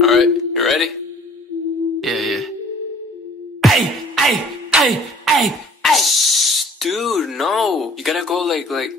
Alright, you ready? Yeah, yeah. Hey, hey, hey, hey, hey. Shh, dude, no. You gotta go like, like,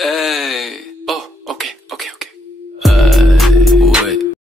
uh.